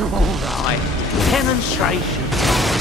All right, demonstration time.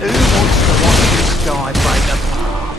Who wants to watch this guy break apart?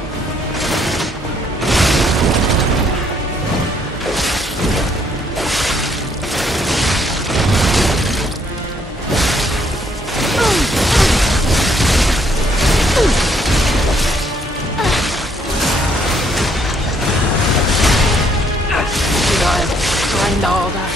Should I have trained harder?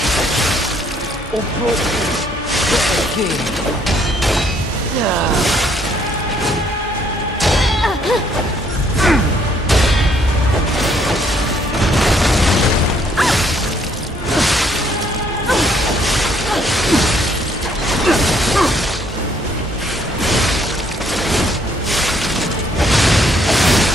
Or brought better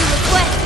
your request.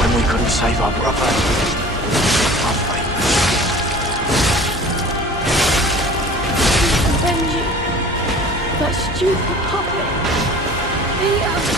when we couldn't save our brother. That stupid puppet. Peter.